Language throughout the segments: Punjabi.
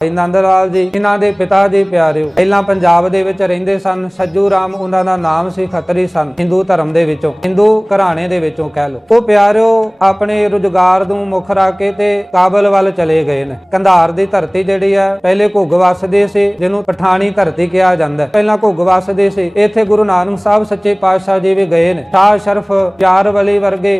ਨੰਦ ਲਾਲ ਜੀ, ਇਹਨਾਂ ਦੇ ਪਿਤਾ ਜੀ ਪਿਆਰਿਓ, ਪਹਿਲਾਂ ਪੰਜਾਬ ਦੇ ਵਿੱਚ ਰਹਿੰਦੇ ਸਨ, ਸੱਜੂ ਰਾਮ ਉਹਨਾਂ ਦਾ ਨਾਮ ਸੀ ਖੱਤਰੀ ਸਨ, ਹਿੰਦੂ ਧਰਮ ਦੇ ਵਿੱਚੋਂ, ਹਿੰਦੂ ਘਰਾਣੇ ਦੇ ਵਿੱਚੋਂ ਕਹਿ ਲਓ। ਉਹ ਪਿਆਰਿਓ ਆਪਣੇ ਰੁਜ਼ਗਾਰ ਨੂੰ ਮੁੱਖ ਰੱਖ ਕੇ ਤੇ ਕਾਬਲ ਵੱਲ ਚਲੇ ਗਏ ਨੇ। ਕੰਧਾਰ ਦੀ ਧਰਤੀ ਜਿਹੜੀ ਹੈ, ਪਹਿਲੇ ਘੁੱਗ ਵਸਦੇ ਸੀ, ਜਿਹਨੂੰ ਪਠਾਣੀ ਧਰਤੀ ਕਿਹਾ ਜਾਂਦਾ ਪਹਿਲਾਂ ਘੁੱਗ ਵਸਦੇ ਸੀ, ਇੱਥੇ ਗੁਰੂ ਨਾਨਕ ਸਾਹਿਬ ਸੱਚੇ ਪਾਤਸ਼ਾਹ ਜੀ ਵੀ ਗਏ ਨੇ। ਸ਼ਾਹ ਸ਼ਰਫ ਪਿਆਰ ਵਲੀ ਵਰਗੇ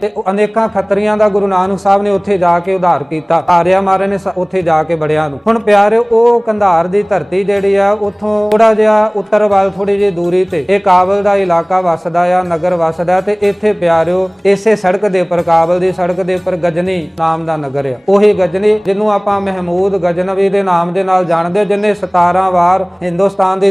ਤੇ ਅਨੇਕਾਂ ਖੱਤਰੀਆਂ ਦਾ ਗੁਰੂ ਨਾਨਕ ਸਾਹਿਬ ਨੇ ਉੱਥੇ ਜਾ ਕੇ ਉਧਾਰ ਕੀਤਾ। ਆਰਿਆ ਮਾਰੇ ਨੇ ਉੱਥੇ ਜਾ ਕੇ ਬੜਿਆਂ ਨੂੰ। ਹੁਣ ਪਿਆਰੇ ਉਹ ਕੰਧਾਰ ਦੀ ਧਰਤੀ ਜਿਹੜੀ ਆ ਉੱਥੋਂ ਥੋੜਾ ਜਿਹਾ ਉੱਤਰ ਵੱਲ ਥੋੜੀ ਜਿਹੀ ਦੂਰੀ ਤੇ ਇਹ ਕਾਬਲ ਦਾ ਇਲਾਕਾ ਵਸਦਾ ਆ ਨਗਰ ਵਸਦਾ ਤੇ ਇੱਥੇ ਪਿਆਰਿਓ ਇਸੇ ਸੜਕ ਦੇ ਉੱਪਰ ਕਾਬਲ ਦੀ ਸੜਕ ਦੇ ਉੱਪਰ ਗਜਨੀ ਨਾਮ ਦਾ ਨਗਰ ਆ। ਉਹੀ ਗਜਨੀ ਜਿਹਨੂੰ ਆਪਾਂ ਮਹਿਮੂਦ ਗਜਨਵੀ ਦੇ ਨਾਮ ਦੇ ਨਾਲ ਜਾਣਦੇ ਹਾਂ, ਜਿਹਨੇ 17 ਵਾਰ ਹਿੰਦੁਸਤਾਨ ਦੀ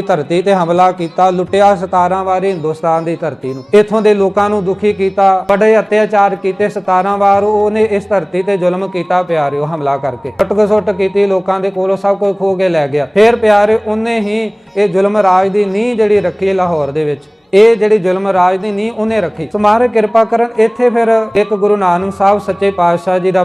ਧਰਤੀ ਤੇ ਹਮਲਾ ਕੀਤਾ ਲੁੱਟਿਆ 17 ਵਾਰ ਹਿੰਦੁਸਤਾਨ ਦੀ ਧਰਤੀ ਨੂੰ। ਇੱਥੋਂ ਦੇ ਲੋਕਾਂ ਨੂੰ ਦੁਖੀ ਕੀਤਾ ਬੜੇ ਅਤਿਆਚਾਰ ਕੀਤੇ 17 ਵਾਰ ਉਹਨੇ ਇਸ ਧਰਤੀ ਤੇ ਜ਼ੁਲਮ ਕੀਤਾ ਪਿਆਰਿਓ ਹਮਲਾ ਕਰਕੇ। ਟੁੱਟ ਸੁੱਟ ਕੀਤੀ ਲੋਕਾਂ ਦੇ ਕੋਲੋਂ ਸਭ ਕੁਝ ਖੋ ਕੇ ਲੈ ਗਿਆ। ਫੇਰ ਪਿਆਰੇ, ਉਹਨੇ ਹੀ ਇਹ ਜ਼ੁਲਮ ਰਾਜ ਦੀ ਨੀਂਹ ਜਿਹੜੀ ਰੱਖੀ ਲਾਹੌਰ ਦੇ ਵਿੱਚ, ਇਹ ਜਿਹੜੀ ਜ਼ੁਲਮ ਰਾਜ ਦੀ ਨੀਂਹ ਉਹਨੇ ਰੱਖੀ। ਸੋ ਮਹਾਰਾਜ ਕਿਰਪਾ ਕਰਨ ਇੱਥੇ ਫਿਰ ਇੱਕ ਗੁਰੂ ਨਾਨਕ ਸਾਹਿਬ ਸੱਚੇ ਪਾਤਸ਼ਾਹ ਜੀ ਦਾ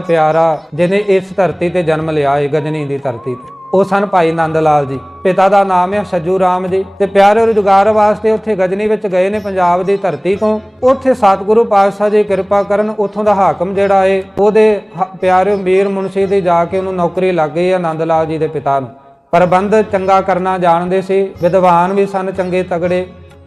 ਪਿਆਰਾ, ਜਿਹਨੇ ਇਸ ਧਰਤੀ ਤੇ ਜਨਮ ਲਿਆ ਹੈ ਗਜਨੀ ਦੀ ਧਰਤੀ ਤੇ। ਉਹ ਸਨ ਭਾਈ ਨੰਦ ਲਾਲ ਜੀ। ਪਿਤਾ ਦਾ ਨਾਮ ਹੈ ਸੱਜੂ ਰਾਮ ਜੀ ਤੇ ਪਿਆਰੇ ਰੁਜ਼ਗਾਰ ਵਾਸਤੇ ਉੱਥੇ ਗਜਨੀ ਵਿੱਚ ਗਏ ਨੇ ਪੰਜਾਬ ਦੀ ਧਰਤੀ ਤੋਂ। ਉੱਥੇ ਸਤਿਗੁਰੂ ਪਾਤਸ਼ਾਹ ਜੀ ਕਿਰਪਾ ਕਰਨ ਉੱਥੋਂ ਦਾ ਹਾਕਮ ਜਿਹੜਾ ਏ, ਉਹਦੇ ਹ- ਪਿਆਰੇ ਮੀਰ ਮੁਨਸ਼ੀ ਦੀ ਜਾ ਕੇ ਉਹਨੂੰ ਨੌਕਰੀ ਲੱਗ ਗਈ ਆਨੰਦ ਲਾਲ ਜੀ ਦੇ ਪਿਤਾ ਨੂੰ। ਪ੍ਰਬੰਧ ਚੰਗਾ ਕਰਨਾ ਜਾਣਦੇ ਸੀ, ਵਿਦਵਾਨ ਵੀ ਸਨ ਚੰਗੇ ਤਗੜੇ।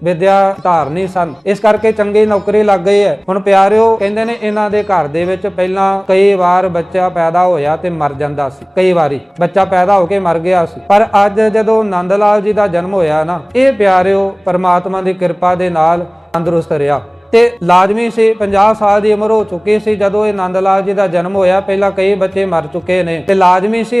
ਵਿਦਿਆ ਧਾਰਨੀ ਸਨ। ਇਸ ਕਰਕੇ ਚੰਗੀ ਨੌਕਰੀ ਲੱਗ ਗਈ ਹੈ। ਹੁਣ ਪਿਆਰਿਓ, ਕਹਿੰਦੇ ਨੇ ਇਹਨਾਂ ਦੇ ਘਰ ਦੇ ਵਿੱਚ ਪਹਿਲਾਂ ਕਈ ਵਾਰ ਬੱਚਾ ਪੈਦਾ ਹੋਇਆ ਤੇ ਮਰ ਜਾਂਦਾ ਸੀ। ਕਈ ਵਾਰੀ ਬੱਚਾ ਪੈਦਾ ਹੋ ਕੇ ਮਰ ਗਿਆ ਸੀ। ਪਰ ਅੱਜ ਜਦੋਂ ਨੰਦ ਲਾਲ ਜੀ ਦਾ ਜਨਮ ਹੋਇਆ ਨਾ, ਇਹ ਪਿਆਰਿਓ ਪਰਮਾਤਮਾ ਦੀ ਕਿਰਪਾ ਦੇ ਨਾਲ ਤੰਦਰੁਸਤ ਰਿਹਾ। ਤੇ ਲਾਜ਼ਮੀ ਸੀ 50 ਸਾਲ ਦੀ ਉਮਰ ਹੋ ਚੁੱਕੀ ਸੀ ਜਦੋਂ ਇਹ ਨੰਦ ਲਾਲ ਜੀ ਦਾ ਜਨਮ ਹੋਇਆ। ਪਹਿਲਾਂ ਕਈ ਬੱਚੇ ਮਰ ਚੁੱਕੇ ਨੇ ਤੇ ਲਾਜ਼ਮੀ ਸੀ,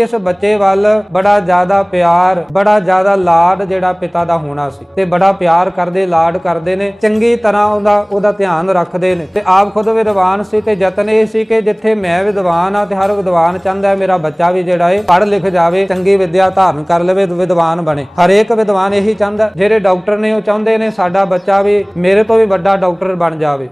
ਇਸ ਬੱਚੇ ਵੱਲ ਬੜਾ ਜ਼ਿਆਦਾ ਪਿਆਰ, ਬੜਾ ਜ਼ਿਆਦਾ ਲਾਡ ਜਿਹੜਾ ਪਿਤਾ ਦਾ ਹੋਣਾ ਸੀ ਤੇ ਬੜਾ ਪਿਆਰ ਕਰਦੇ, ਲਾਡ ਕਰਦੇ ਨੇ, ਚੰਗੀ ਤਰ੍ਹਾਂ ਉਹਦਾ ਉਹਦਾ ਧਿਆਨ ਰੱਖਦੇ ਨੇ ਤੇ ਆਪ ਖੁਦ ਵਿਦਵਾਨ ਸੀ ਤੇ ਯਤਨ ਇਹ ਸੀ ਕਿ ਜਿੱਥੇ ਮੈਂ ਵਿਦਵਾਨ ਆ ਤੇ ਹਰ ਵਿਦਵਾਨ ਚਾਹੁੰਦਾ ਹੈ, ਮੇਰਾ ਬੱਚਾ ਵੀ ਜਿਹੜਾ ਹੈ ਪੜ੍ਹ ਲਿਖ ਜਾਵੇ, ਚੰਗੀ ਵਿਦਿਆ ਧਾਰਨ ਕਰ ਲਵੇ, ਵਿਦਵਾਨ ਬਣੇ। ਹਰੇਕ ਵਿਦਵਾਨ ਇਹੀ ਚਾਹੁੰਦਾ ਜਿਹੜੇ ਡਾਕਟਰ ਨੇ ਉਹ ਚਾਹੁੰਦੇ ਨੇ, ਸਾਡਾ ਬੱਚਾ ਵੀ ਮੇਰੇ ਤੋਂ ਵੀ ਵੱਡਾ ਡਾਕਟਰ ਬਣ ਜਾਵੇ।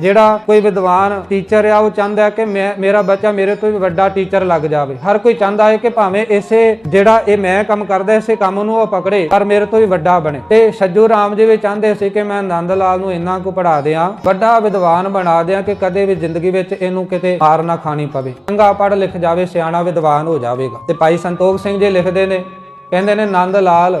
ਜਿਹੜਾ ਕੋਈ ਵਿਦਵਾਨ ਟੀਚਰ ਆ, ਉਹ ਚਾਹੁੰਦਾ ਹੈ ਕਿ ਮੇਰਾ ਬੱਚਾ ਮੇਰੇ ਤੋਂ ਵੀ ਵੱਡਾ ਟੀਚਰ ਲੱਗ ਜਾਵੇ। ਹਰ ਕੋਈ ਚਾਹੁੰਦਾ ਹੈ ਕਿ ਭਾਵੇਂ ਇਸੇ ਜਿਹੜਾ ਇਹ ਮੈਂ ਕੰਮ ਕਰਦਾ, ਇਸੇ ਕੰਮ ਨੂੰ ਉਹ ਪਕੜੇ, ਪਰ ਮੇਰੇ ਤੋਂ ਵੀ ਵੱਡਾ ਬਣੇ। ਤੇ ਸੱਜੂ ਰਾਮ ਜੀ ਵੀ ਚਾਹੁੰਦੇ ਸੀ ਕਿ ਮੈਂ ਆਨੰਦ ਲਾਲ ਨੂੰ ਇੰਨਾ ਕੁ ਪੜਾ ਦਿਆਂ, ਵੱਡਾ ਵਿਦਵਾਨ ਬਣਾ ਦਿਆਂ ਕਿ ਕਦੇ ਵੀ ਜ਼ਿੰਦਗੀ ਵਿੱਚ ਇਹਨੂੰ ਕਿਤੇ ਹਾਰ ਨਾ ਖਾਣੀ ਪਵੇ। ਚੰਗਾ ਪੜ ਲਿਖ ਜਾਵੇ, ਸਿਆਣਾ ਵਿਦਵਾਨ ਹੋ ਜਾਵੇਗਾ। ਤੇ ਭਾਈ ਸੰਤੋਖ ਸਿੰਘ ਜੀ ਲਿਖਦੇ ਨੇ ਕਹਿੰਦੇ ਨੇ, ਨੰਦ ਲਾਲ,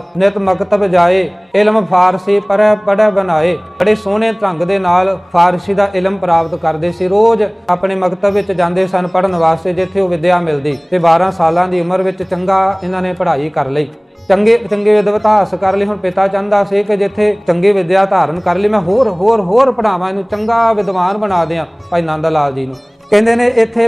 ਨਿਤ ਮਕਤਬ ਜਾਏ, ਇਲਮ ਫਾਰਸੀ ਪੜ੍ਹ ਪੜ੍ਹ ਬਣਾਏ ਬੜੇ ਸੋਹਣੇ ਢੰਗ ਦੇ ਨਾਲ ਫਾਰਸੀ ਦਾ ਇਲਮ ਪ੍ਰਾਪਤ ਕਰਦੇ ਸੀ। ਰੋਜ਼ ਆਪਣੇ ਮਕਤਬ ਵਿੱਚ ਜਾਂਦੇ ਸਨ ਪੜ੍ਹਨ ਵਾਸਤੇ, ਜਿੱਥੇ ਉਹ ਵਿਦਿਆ ਮਿਲਦੀ ਤੇ 12 ਸਾਲਾਂ ਦੀ ਉਮਰ ਵਿੱਚ ਚੰਗਾ ਇਹਨਾਂ ਨੇ ਪੜ੍ਹਾਈ ਕਰ ਲਈ। ਚੰਗੇ ਚੰਗੇ ਵਿਦਵਤਾ ਹਾਸਲ ਕਰ ਲਈ ਹੁਣ ਪਿਤਾ ਚਾਹੁੰਦਾ ਸੀ ਕਿ ਜਿੱਥੇ ਚੰਗੀ ਵਿਦਿਆ ਧਾਰਨ ਕਰ ਲਈ ਮੈਂ ਹੋਰ ਹੋਰ ਹੋਰ ਪੜਾਵਾਂ ਇਹਨੂੰ ਚੰਗਾ ਵਿਦਵਾਨ ਬਣਾ ਦਿਆਂ, ਭਾਈ ਨੰਦ ਲਾਲ ਜੀ ਨੂੰ। ਕਹਿੰਦੇ ਨੇ, ਇੱਥੇ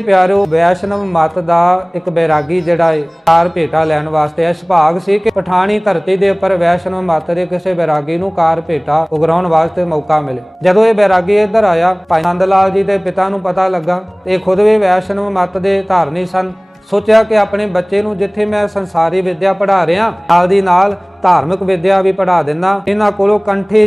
ਪਿਆਰਿਓ, ਵੈਸ਼ਨਵ ਮਤ ਦਾ ਇੱਕ ਬੈਰਾਗੀ ਜਿਹੜਾ ਹੈ ਕਾਰ ਭੇਟਾ ਲੈਣ ਵਾਸਤੇ ਇਸ ਭਾਗ ਸੀ ਕਿ ਪਠਾਣੀ ਧਰਤੀ ਦੇ ਉੱਪਰ ਵੈਸ਼ਨਵ ਮਤ ਦੇ ਕਿਸੇ ਬੈਰਾਗੀ ਨੂੰ ਕਾਰ ਭੇਟਾ ਉਗਰਾਉਣ ਵਾਸਤੇ ਮੌਕਾ ਮਿਲੇ। ਜਦੋਂ ਇਹ ਬੈਰਾਗੀ ਇੱਧਰ ਆਇਆ, ਭਾਈ ਨੰਦ ਲਾਲ ਜੀ ਦੇ ਪਿਤਾ ਨੂੰ ਪਤਾ ਲੱਗਾ ਤੇ ਖੁਦ ਵੀ ਵੈਸ਼ਨਵ ਮਤ ਦੇ ਧਾਰਨੀ ਸਨ। ਸੋਚਿਆ ਕਿ ਆਪਣੇ ਬੱਚੇ ਨੂੰ ਜਿੱਥੇ ਮੈਂ ਸੰਸਾਰੀ ਵਿਦਿਆ ਪੜ੍ਹਾ ਰਿਹਾ, ਨਾਲ ਦੀ ਨਾਲ ਧਾਰਮਿਕ ਵਿਦਿਆ ਵੀ ਪੜ੍ਹਾ ਦਿੰਦਾ। ਇਹਨਾਂ ਕੋਲੋਂ ਕੰਠੀ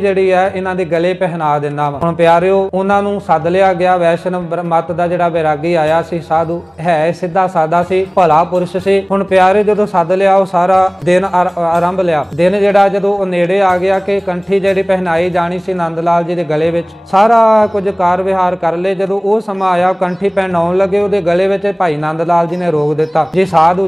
ਜਿਹੜੀ ਹੈ, ਇਹਨਾਂ ਦੇ ਗਲੇ ਪਹਿਨਾ ਦਿੰਦਾ ਵਾ। ਹੁਣ ਪਿਆਰਿਓ, ਉਹਨਾਂ ਨੂੰ ਸੱਦ ਲਿਆ ਗਿਆ। ਵੈਸ਼ਨਵ ਮਤ ਦਾ ਜਿਹੜਾ ਵੈਰਾਗੀ ਆਇਆ ਸੀ, ਸਾਧੂ ਹੈ ਸਿੱਧਾ ਸਾਦਾ ਸੀ, ਭਲਾ ਪੁਰਸ਼ ਸੀ। ਹੁਣ ਪਿਆਰੇ ਜਦੋਂ ਸੱਦ ਲਿਆ, ਉਹ ਸਾਰਾ ਦਿਨ ਆਰੰਭ ਲਿਆ। ਦਿਨ ਜਿਹੜਾ ਜਦੋਂ ਉਹ ਨੇੜੇ ਆ ਗਿਆ ਕਿ ਕੰਠੀ ਜਿਹੜੀ ਪਹਿਨਾਈ ਜਾਣੀ ਸੀ ਨੰਦ ਲਾਲ ਜੀ ਦੇ ਗਲੇ ਵਿੱਚ, ਸਾਰਾ ਕੁਝ ਕਾਰ ਵਿਹਾਰ ਕਰ ਲਏ। ਜਦੋਂ ਉਹ ਸਮਾਂ ਆਇਆ ਕੰਠੀ ਪਹਿਨਾਉਣ ਲੱਗੇ, ਉਹਦੇ ਗਲੇ ਵਿੱਚ ਭਾਈ ਨੰਦ ਲਾਲ ਜੀ ਨੇ ਰੋਕ ਦਿੱਤਾ। ਜੀ ਸਾਧੂ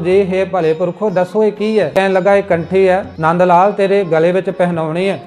ਜੀ, ਹੈ ਭਲੇ ਪੁਰਖੋ, ਦੱਸੋ ਇਹ ਕੀ ਹੈ? ਕਹਿਣ ਲੱਗਾ, ਇਹ ਕੰਠੀ ਹੈ। ਨੰਦ ਲਾਲ ਤੇਰੇ ਗਲੇ ਵਿੱਚ ਪਹਿਨਾਉਣੀ ਹੈ।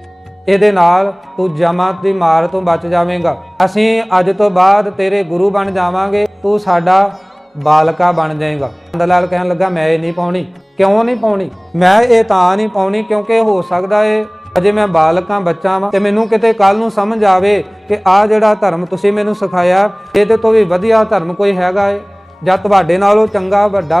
ਇਹਦੇ ਨਾਲ ਤੂੰ ਜਮਾਤ ਦੀ ਮਾਰ ਤੋਂ ਬਚ ਜਾਵੇਂਗਾ। ਅਸੀਂ ਅੱਜ ਤੋਂ ਬਾਅਦ ਤੇਰੇ ਗੁਰੂ ਬਣ ਜਾਵਾਂਗੇ। ਤੂੰ ਸਾਡਾ ਬਾਲਕਾ ਬਣ ਜਾਏਗਾ। ਨੰਦ ਲਾਲ ਕਹਿਣ ਲੱਗਾ, ਮੈਂ ਇਹ ਨਹੀਂ ਪਾਉਣੀ। ਕਿਉਂ ਨਹੀਂ ਪਾਉਣੀ? ਮੈਂ ਇਹ ਤਾਂ ਨਹੀਂ ਪਾਉਣੀ ਕਿਉਂਕਿ ਹੋ ਸਕਦਾ ਏ। ਅਜੇ ਮੈਂ ਬਾਲਕਾਂ ਬੱਚਾ ਵਾਂ ਤੇ ਮੈਨੂੰ ਕਿਤੇ ਕੱਲ ਨੂੰ ਸਮਝ ਆਵੇ ਕਿ ਆ ਜਿਹੜਾ ਧਰਮ ਤੁਸੀਂ ਮੈਨੂੰ ਸਿਖਾਇਆ, ਇਹਦੇ ਤੋਂ ਵੀ ਵਧੀਆ ਧਰਮ ਕੋਈ ਹੈਗਾ ਏ। ਜਾਂ ਤੁਹਾਡੇ ਨਾਲੋਂ ਚੰਗਾ ਵੱਡਾ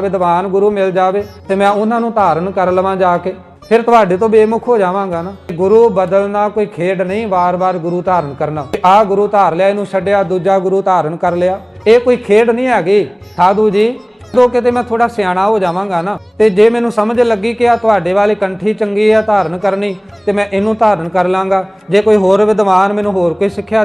ਵਿਦਵਾਨ ਗੁਰੂ ਮਿਲ ਜਾਵੇ ਤੇ ਮੈਂ ਉਹਨਾਂ ਨੂੰ ਧਾਰਨ ਕਰ ਲਵਾਂ ਜਾ ਕੇ। ਫਿਰ ਤੁਹਾਡੇ ਤੋਂ ਬੇਮੁਖ ਹੋ ਜਾਵਾਂਗਾ ਨਾ। ਗੁਰੂ ਬਦਲਣਾ ਕੋਈ ਖੇਡ ਨਹੀਂ, ਵਾਰ-ਵਾਰ ਗੁਰੂ ਧਾਰਨ ਕਰਨਾ। ਆ ਗੁਰੂ ਧਾਰ ਲਿਆ, ਇਹਨੂੰ ਛੱਡਿਆ, ਦੂਜਾ ਗੁਰੂ ਧਾਰਨ ਕਰ ਲਿਆ। ਇਹ ਕੋਈ ਖੇਡ ਨਹੀਂ ਹੈਗੀ। ਸਾਧੂ ਜੀ, ਜਦੋਂ ਕਿਤੇ ਮੈਂ ਥੋੜਾ ਸਿਆਣਾ ਹੋ ਜਾਵਾਂਗਾ ਨਾ, ਤੇ ਜੇ ਮੈਨੂੰ ਸਮਝ ਲੱਗੀ ਕਿ ਆ ਤੁਹਾਡੇ ਵਾਲੇ ਕੰਠੀ ਚੰਗੀ ਆ, ਧਾਰਨ ਕਰਨੀ, ਤੇ ਮੈਂ ਇਹਨੂੰ ਧਾਰਨ ਕਰ ਲਾਂਗਾ। ਜੇ ਕੋਈ ਹੋਰ ਵਿਦਵਾਨ ਮੈਨੂੰ ਹੋਰ ਕੋਈ ਸਿੱਖਿਆ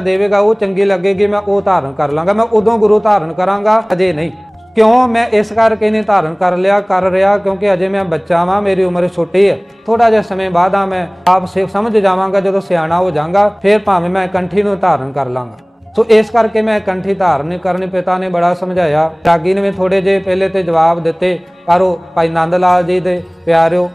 ਦੇਵੇਗਾ, ਉਹ ਚੰਗੀ ਲੱਗੇਗੀ, ਮੈਂ ਉਹ ਧਾਰਨ ਕਰ ਲਾਂਗਾ। ਮੈਂ ਉਦੋਂ ਗੁਰੂ ਧਾਰਨ ਕਰਾਂਗਾ, ਅਜੇ ਨਹੀਂ। ਕਿਉਂ ਮੈਂ ਇਸ ਕਰਕੇ ਨਹੀਂ ਧਾਰਨ ਕਰ ਲਿਆ, ਕਰ ਰਿਹਾ? ਕਿਉਂਕਿ ਅਜੇ ਮੈਂ ਬੱਚਾ ਵਾਂ, ਮੇਰੀ ਉਮਰ ਛੋਟੀ ਹੈ। ਥੋੜਾ ਜਿਹਾ ਸਮੇਂ ਬਾਅਦ ਆ ਮੈਂ ਆਪ ਸਮਝ ਜਾਵਾਂਗਾ, ਜਦੋਂ ਸਿਆਣਾ ਹੋ ਜਾਵਾਂਗਾ, ਫਿਰ ਭਾਵੇਂ ਮੈਂ ਕੰਠੀ ਨੂੰ ਧਾਰਨ ਕਰ ਲਾਂਗਾ। ਸੋ ਇਸ ਕਰਕੇ ਮੈਂ ਕੰਠੀ ਧਾਰਨ ਕਰਨ, ਪਿਤਾ ਨੇ ਬੜਾ ਸਮਝਾਇਆ। ਰਾਗੀ ਨੇ ਵੀ ਥੋੜੇ ਜੇ ਪਹਿਲੇ ਤੇ ਜਵਾਬ ਦਿੱਤੇ, ਪਰ ਉਹ ਭਾਈ ਨੰਦ ਲਾਲ ਜੀ ਦੇ ਪਿਆਰਿਓ,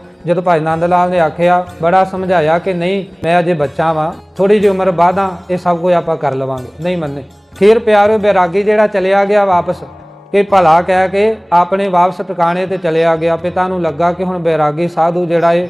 ਜਦੋਂ ਭਾਈ ਨੰਦ ਲਾਲ ਨੇ ਆਖਿਆ, ਬੜਾ ਸਮਝਾਇਆ ਕਿ ਨਹੀਂ, ਮੈਂ ਅਜੇ ਬੱਚਾ ਵਾਂ ਥੋੜੀ ਜਿਹੀ ਉਮਰ ਬਾਅਦਾਂ ਇਹ ਸਭ ਕੁਝ ਆਪਾਂ ਕਰ ਲਵਾਂਗੇ। ਨਹੀਂ ਮੰਨੇ। ਫਿਰ ਪਿਆਰਿਓ, ਬੈਰਾਗੀ ਜਿਹੜਾ ਚਲਿਆ ਗਿਆ ਵਾਪਸ ਕਿ ਭਲਾ ਕਹਿ ਕੇ ਆਪਣੇ ਵਾਪਸ ਟਿਕਾਣੇ ਤੇ ਚਲਿਆ ਗਿਆ। ਪਿਤਾ ਨੂੰ ਲੱਗਾ ਕਿ ਹੁਣ ਬੈਰਾਗੀ ਸਾਧੂ ਜਿਹੜਾ ਏ,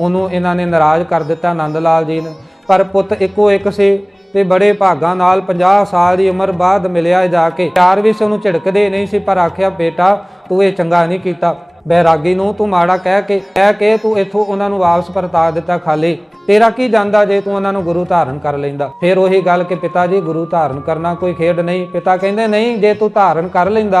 ਉਹਨੂੰ ਇਹਨਾਂ ਨੇ ਨਾਰਾਜ਼ ਕਰ ਦਿੱਤਾ ਆਨੰਦ ਲਾਲ ਜੀ ਨੇ। ਪਰ ਪੁੱਤ ਇੱਕੋ ਇੱਕ ਸੀ ਤੇ ਬੜੇ ਭਾਗਾਂ ਨਾਲ 50 ਸਾਲ ਦੀ ਉਮਰ ਬਾਅਦ ਮਿਲਿਆ ਜਾ ਕੇ। ਚਾਰ ਵੀ ਸੀ, ਉਹਨੂੰ ਝਿੜਕਦੇ ਨਹੀਂ ਸੀ, ਪਰ ਆਖਿਆ, ਬੇਟਾ, ਤੂੰ ਇਹ ਚੰਗਾ ਨਹੀਂ ਕੀਤਾ। ਬੈਰਾਗੀ ਨੂੰ ਤੂੰ ਮਾੜਾ ਕਹਿ ਕੇ ਕਹਿ ਕੇ ਤੂੰ ਇੱਥੋਂ ਉਹਨਾਂ ਨੂੰ ਵਾਪਸ ਪਰਤਾ ਦਿੱਤਾ ਖਾਲੀ। ਤੇਰਾ ਕੀ ਜਾਂਦਾ ਜੇ ਤੂੰ ਉਹਨਾਂ ਨੂੰ ਗੁਰੂ ਧਾਰਨ ਕਰ ਲੈਂਦਾ? ਫਿਰ ਉਹੀ ਗੱਲ ਕਿ ਪਿਤਾ ਜੀ, ਗੁਰੂ ਧਾਰਨ ਕਰਨਾ ਕੋਈ ਖੇਡ ਨਹੀਂ। ਪਿਤਾ ਕਹਿੰਦੇ, ਨਹੀਂ, ਜੇ ਤੂੰ ਧਾਰਨ ਕਰ ਲੈਂਦਾ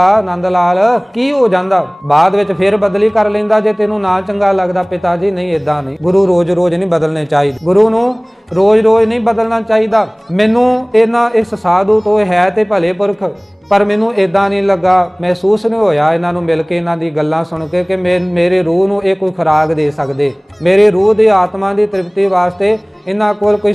ਆਨੰਦ ਲਾਲ ਕੀ ਹੋ ਜਾਂਦਾ? ਬਾਅਦ ਵਿੱਚ ਫਿਰ ਬਦਲੀ ਕਰ ਲੈਂਦਾ ਜੇ ਤੈਨੂੰ ਨਾ ਚੰਗਾ ਲੱਗਦਾ। ਪਿਤਾ ਜੀ, ਨਹੀਂ ਇਦਾਂ ਨਹੀਂ। ਗੁਰੂ ਰੋਜ਼-ਰੋਜ਼ ਨਹੀਂ ਬਦਲਨੇ ਚਾਹੀਦੇ। ਗੁਰੂ ਨੂੰ ਰੋਜ਼-ਰੋਜ਼ ਨਹੀਂ ਬਦਲਣਾ ਚਾਹੀਦਾ। ਮੈਨੂੰ ਇਹਨਾਂ, ਇਸ ਸਾਧੂ ਤੋਂ ਹੈ ਤੇ ਭਲੇ ਪੁਰਖ ਪਰ ਮੈਨੂੰ ਇਦਾਂ ਨਹੀਂ ਲੱਗਾ, ਮਹਿਸੂਸ ਨਹੀਂ ਹੋਇਆ ਇਹਨਾਂ ਨੂੰ ਮਿਲ ਕੇ, ਇਹਨਾਂ ਦੀ ਗੱਲਾਂ ਸੁਣ ਕੇ ਕਿ ਮੇ- ਮੇਰੇ ਰੂਹ ਨੂੰ ਇਹ ਕੋਈ ਖੁਰਾਕ ਦੇ ਸਕਦੇ। ਮੇਰੇ ਰੂਹ ਦੀ ਆਤਮਾ ਦੀ ਤ੍ਰਿਪਤੀ ਵਾਸਤੇ ਇਹਨਾਂ ਕੋਲ ਕੋਈ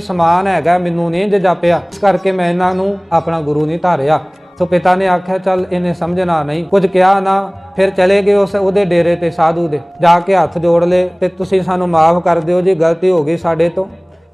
ਸਮਾਨ ਹੈਗਾ, ਮੈਨੂੰ ਨਹੀਂ ਜਜਾਪਿਆ। ਇਸ ਕਰਕੇ ਮੈਂ ਇਹਨਾਂ ਨੂੰ ਆਪਣਾ ਗੁਰੂ ਨਹੀਂ ਧਾਰਿਆ। ਸੋ ਪਿਤਾ ਨੇ ਆਖਿਆ, ਚੱਲ ਇਹਨੇ ਸਮਝਣਾ ਨਹੀਂ। ਕੁਝ ਕਿਹਾ ਨਾ, ਫਿਰ ਚਲੇ ਗਏ ਉਸ ਉਹਦੇ ਡੇਰੇ ਤੇ ਸਾਧੂ ਦੇ। ਜਾ ਕੇ ਹੱਥ ਜੋੜ ਲਏ ਤੇ ਤੁਸੀਂ ਸਾਨੂੰ ਮਾਫ ਕਰ ਦਿਓ ਜੀ, ਗਲਤੀ ਹੋ ਗਈ ਸਾਡੇ ਤੋਂ।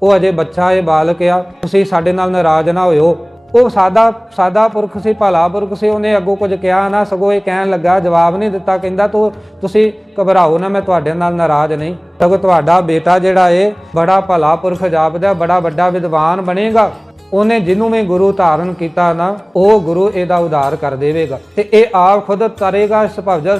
ਉਹ ਅਜੇ ਬੱਚਾ ਇਹ ਬਾਲਕ ਆ। ਤੁਸੀਂ ਸਾਡੇ ਨਾਲ ਨਾਰਾਜ਼ ਨਾ ਹੋਇਓ। ਉਹ ਸਾਦਾ ਸਾਦਾ ਪੁਰਖ ਸੀ, ਭਲਾ ਪੁਰਖ ਸੀ, ਉਹਨੇ ਅੱਗੋਂ ਕੁਝ ਕਿਹਾ ਨਾ, ਸਗੋਂ ਇਹ ਕਹਿਣ ਲੱਗਾ, ਜਵਾਬ ਨਹੀਂ ਦਿੱਤਾ, ਕਹਿੰਦਾ, ਤੂੰ, ਤੁਸੀਂ ਘਬਰਾਓ ਨਾ, ਮੈਂ ਤੁਹਾਡੇ ਨਾਲ ਨਾਰਾਜ਼ ਨਹੀਂ। ਸਗੋਂ ਤੁਹਾਡਾ ਬੇਟਾ ਜਿਹੜਾ ਏ, ਬੜਾ ਭਲਾ ਪੁਰਖ ਜਾਪਦਾ, ਬੜਾ ਵੱਡਾ ਵਿਦਵਾਨ ਬਣੇਗਾ। ਉਹਨੇ ਜਿਹਨੂੰ ਵੀ ਗੁਰੂ ਧਾਰਨ ਕੀਤਾ ਨਾ, ਉਹ ਗੁਰੂ ਇਹਦਾ ਉਧਾਰ ਕਰ ਦੇਵੇਗਾ। ਤੇ ਇਹ ਆਪ ਖੁਦ ਤਰੇਗਾ ਇਸ ਭਵਜਲ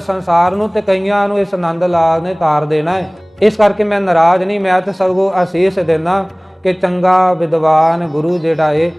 ਸੰਸਾਰ ਨੂੰ ਤੇ ਕਈਆਂ ਨੂੰ ਇਸ ਆਨੰਦ ਲਾਲ ਨੇ ਤਾਰ ਦੇਣਾ ਹੈ ਇਸ ਕਰਕੇ ਮੈਂ ਨਾਰਾਜ਼ ਨਹੀਂ, ਮੈਂ ਤੇ ਸਗੋਂ ਅਸੀਸ ਦੇਣਾ ਕਿ ਚੰਗਾ ਵਿਦਵਾਨ ਗੁਰੂ ਜਿਹੜਾ ਏ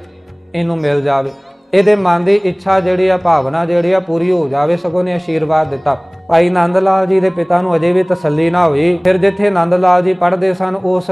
ਇਹਨੂੰ ਮਿਲ ਜਾਵੇ। ਇਹਦੇ ਮਨ ਦੀ ਇੱਛਾ ਜਿਹੜੀ ਆ, ਭਾਵਨਾ ਜਿਹੜੀ ਆ, ਪੂਰੀ ਹੋ ਜਾਵੇ, ਸਗੋਂ ਨੇ ਆਸ਼ੀਰਵਾਦ ਦਿੱਤਾ। ਭਾਈ ਨੰਦ ਲਾਲ ਜੀ ਦੇ ਪਿਤਾ ਨੂੰ ਅਜੇ ਵੀ ਤਸੱਲੀ ਨਾ ਹੋਈ। ਫਿਰ ਜਿੱਥੇ ਨੰਦ ਲਾਲ ਜੀ ਪੜ੍ਹਦੇ ਸਨ, ਉਸ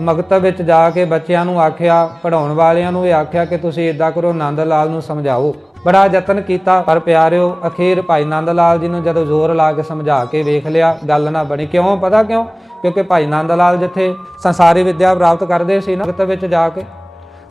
ਮਕਤਬ ਵਿੱਚ ਜਾ ਕੇ ਬੱਚਿਆਂ ਨੂੰ ਆਖਿਆ ਪੜਾਉਣ ਵਾਲਿਆਂ ਨੂੰ ਇਹ ਆਖਿਆ ਕਿ ਤੁਸੀਂ ਇਦਾਂ ਕਰੋ ਨੰਦ ਲਾਲ ਨੂੰ ਸਮਝਾਓ। ਬੜਾ ਯਤਨ ਕੀਤਾ, ਪਰ ਪਿਆਰਿਓ, ਅਖੀਰ ਭਾਈ ਨੰਦ ਲਾਲ ਜੀ ਨੂੰ ਜਦੋਂ ਜ਼ੋਰ ਲਾ ਕੇ ਸਮਝਾ ਕੇ ਵੇਖ ਲਿਆ, ਗੱਲ ਨਾ ਬਣੀ। ਕਿਉਂ? ਪਤਾ ਕਿਉਂ? ਕਿਉਂਕਿ ਭਾਈ ਨੰਦ ਲਾਲ ਜਿੱਥੇ ਸੰਸਾਰੀ ਵਿੱਦਿਆ ਪ੍ਰਾਪਤ ਕਰਦੇ ਸੀ ਨਾ, ਮਕਤਬ ਵਿੱਚ ਜਾ ਕੇ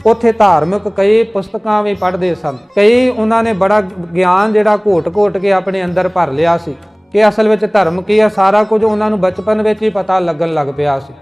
ਉੱਥੇ ਧਾਰਮਿਕ ਕਈ ਪੁਸਤਕਾਂ ਵੀ ਪੜ੍ਹਦੇ ਸਨ। ਕਈ ਉਹਨਾਂ ਨੇ ਬੜਾ ਗਿਆਨ ਜਿਹੜਾ ਘੋਟ-ਘੋਟ ਕੇ ਆਪਣੇ ਅੰਦਰ ਭਰ ਲਿਆ ਸੀ ਕਿ ਅਸਲ ਵਿੱਚ ਧਰਮ ਕੀ ਹੈ ਸਾਰਾ ਕੁਝ ਉਹਨਾਂ ਨੂੰ ਬਚਪਨ ਵਿੱਚ ਹੀ ਪਤਾ ਲੱਗਣ ਲੱਗ ਪਿਆ ਸੀ।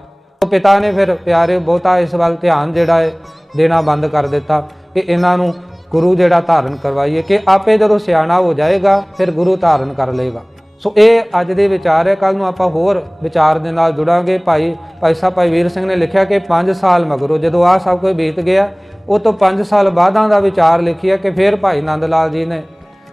ਉਹ ਪਿਤਾ ਨੇ ਫਿਰ ਪਿਆਰੇ ਬਹੁਤਾ ਇਸ ਵੱਲ ਧਿਆਨ ਜਿਹੜਾ ਹੈ ਦੇਣਾ ਬੰਦ ਕਰ ਦਿੱਤਾ ਕਿ ਇਹਨਾਂ ਨੂੰ ਗੁਰੂ ਜਿਹੜਾ ਧਾਰਨ ਕਰਵਾਈਏ ਕਿ ਆਪੇ ਜਦੋਂ ਸਿਆਣਾ ਹੋ ਜਾਏਗਾ, ਫਿਰ ਗੁਰੂ ਧਾਰਨ ਕਰ ਲਏਗਾ। ਸੋ ਇਹ ਅੱਜ ਦੇ ਵਿਚਾਰ ਹੈ ਕੱਲ ਨੂੰ ਆਪਾਂ ਹੋਰ ਵਿਚਾਰ ਦੇ ਨਾਲ ਜੁੜਾਂਗੇ। ਭਾਈ ਭਾਈ ਸਾਹਿਬ, ਭਾਈ ਵੀਰ ਸਿੰਘ ਨੇ ਲਿਖਿਆ ਕਿ 5 ਸਾਲ ਮਗਰੋਂ ਜਦੋਂ ਆਹ ਸਭ ਕੁਝ ਬੀਤ ਗਿਆ, ਉਹ ਤੋਂ 5 ਸਾਲ ਬਾਅਦਾਂ ਦਾ ਵਿਚਾਰ ਲਿਖਿਆ ਕਿ ਫਿਰ ਭਾਈ ਨੰਦ ਲਾਲ ਜੀ ਨੇ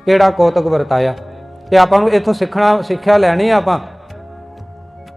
ਕਿਹੜਾ ਕੌਤਕ ਵਰਤਾਇਆ। ਤੇ ਆਪਾਂ ਨੂੰ ਇੱਥੋਂ ਸਿੱਖਣਾ, ਸਿੱਖਿਆ ਲੈਣੀ ਆ ਆਪਾਂ।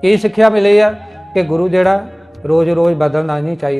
ਕੀ ਸਿੱਖਿਆ ਮਿਲੀ ਆ? ਕਿ ਗੁਰੂ ਜਿਹੜਾ ਰੋਜ਼-ਰੋਜ਼ ਬਦਲਣਾ ਨਹੀਂ ਚਾਹੀਦਾ।